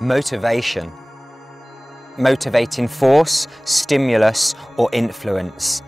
motivation. Motivating force, stimulus or influence.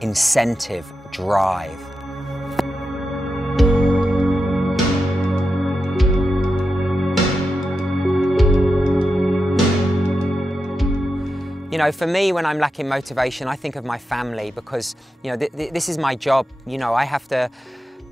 Incentive, drive. You know, for me, when I'm lacking motivation, I think of my family because, you know, th th this is my job. You know, I have to,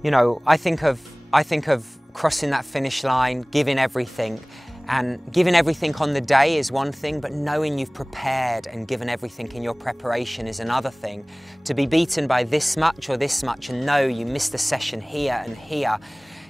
you know, I think of, I think of crossing that finish line, giving everything. And giving everything on the day is one thing, but knowing you've prepared and given everything in your preparation is another thing. To be beaten by this much or this much and know you missed a session here and here,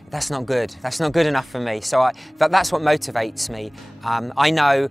that's not good. That's not good enough for me. So I, that, that's what motivates me. Um, I know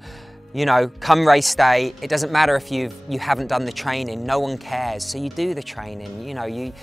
you know, come race day, it doesn't matter if you've, you haven't done the training, no one cares. So you do the training, you know, you,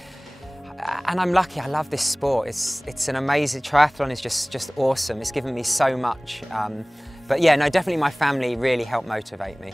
and I'm lucky, I love this sport. It's, it's an amazing, triathlon is just, just awesome. It's given me so much. Um, but yeah, no, definitely my family really helped motivate me.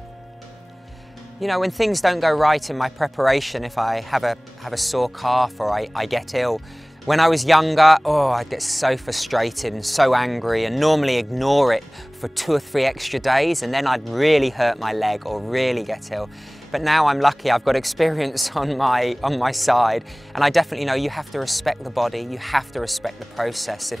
You know, when things don't go right in my preparation, if I have a, have a sore calf or I, I get ill, when I was younger, oh, I'd get so frustrated and so angry and normally ignore it for two or three extra days and then I'd really hurt my leg or really get ill. But now I'm lucky, I've got experience on my, on my side and I definitely know you have to respect the body, you have to respect the process. If,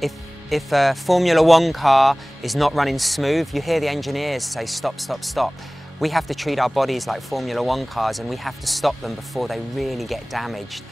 if, if a Formula One car is not running smooth, you hear the engineers say stop, stop, stop. We have to treat our bodies like Formula One cars and we have to stop them before they really get damaged.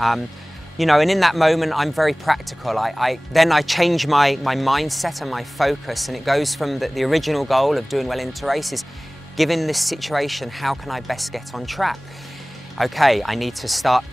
Um, you know, and in that moment, I'm very practical. I, I, then I change my, my mindset and my focus, and it goes from the, the original goal of doing well into races. Given this situation, how can I best get on track? Okay, I need to start,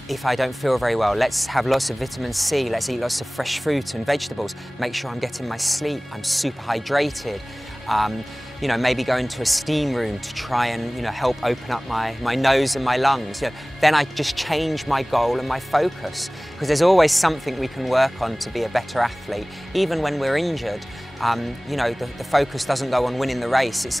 if I don't feel very well, let's have lots of vitamin C, let's eat lots of fresh fruit and vegetables, make sure I'm getting my sleep, I'm super hydrated. Um, you know, maybe go into a steam room to try and, you know, help open up my, my nose and my lungs. You know, then I just change my goal and my focus because there's always something we can work on to be a better athlete. Even when we're injured, um, you know, the, the focus doesn't go on winning the race, it's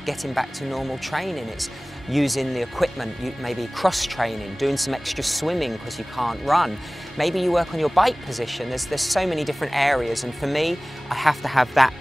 getting back to normal training. It's using the equipment, maybe cross training, doing some extra swimming because you can't run. Maybe you work on your bike position. There's, there's so many different areas and for me, I have to have that,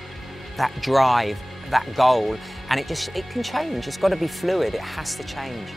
that drive that goal and it just it can change it's got to be fluid it has to change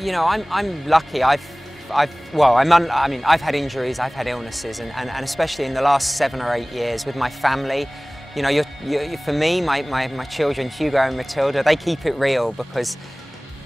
you know I'm, I'm lucky I've I've well I'm un, I mean I've had injuries I've had illnesses and, and, and especially in the last seven or eight years with my family. You know you're, you're, for me my, my, my children Hugo and Matilda they keep it real because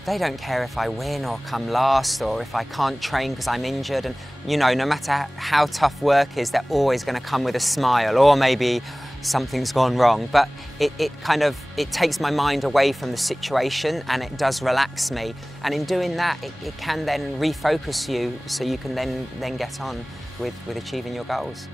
they don't care if I win or come last or if I can't train because I'm injured and you know no matter how tough work is they're always going to come with a smile or maybe something's gone wrong. But it, it kind of, it takes my mind away from the situation and it does relax me. And in doing that, it, it can then refocus you so you can then, then get on with, with achieving your goals.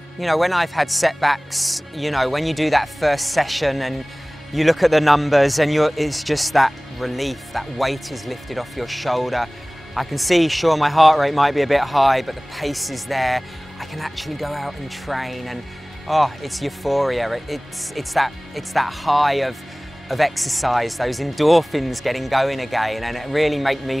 You know, when I've had setbacks, you know, when you do that first session and you look at the numbers and it's just that relief, that weight is lifted off your shoulder. I can see, sure, my heart rate might be a bit high, but the pace is there. I can actually go out and train and oh, it's euphoria. It's, it's, that, it's that high of, of exercise, those endorphins getting going again, and it really makes me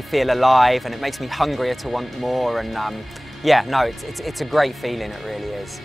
feel alive and it makes me hungrier to want more. And um, yeah, no, it's, it's, it's a great feeling, it really is.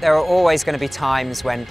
There are always going to be times when,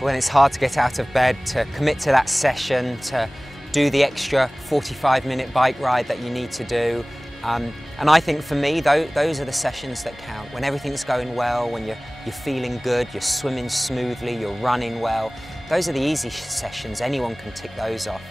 when it's hard to get out of bed, to commit to that session, to do the extra 45 minute bike ride that you need to do. Um, and I think for me, those are the sessions that count. When everything's going well, when you're, you're feeling good, you're swimming smoothly, you're running well. Those are the easy sessions. Anyone can tick those off.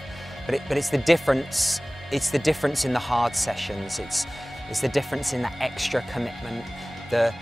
But, it, but it's the difference. It's the difference in the hard sessions. It's, it's the difference in that extra commitment, the,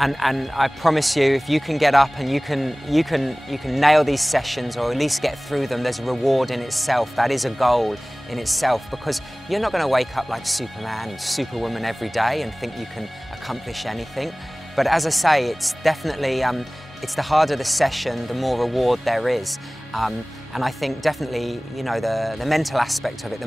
and, and I promise you, if you can get up and you can, you, can, you can nail these sessions or at least get through them, there's a reward in itself. That is a goal in itself because you're not going to wake up like Superman Superwoman every day and think you can accomplish anything. But as I say, it's definitely, um, it's the harder the session, the more reward there is. Um, and I think definitely, you know, the, the mental aspect of it, the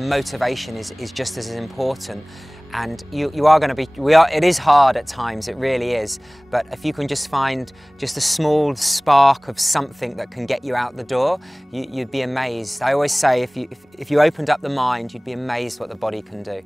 motivation is, is just as important. And you, you are going to be, we are, it is hard at times, it really is. But if you can just find just a small spark of something that can get you out the door, you, would be amazed. I always say if you, if, if you opened up the mind, you'd be amazed what the body can do.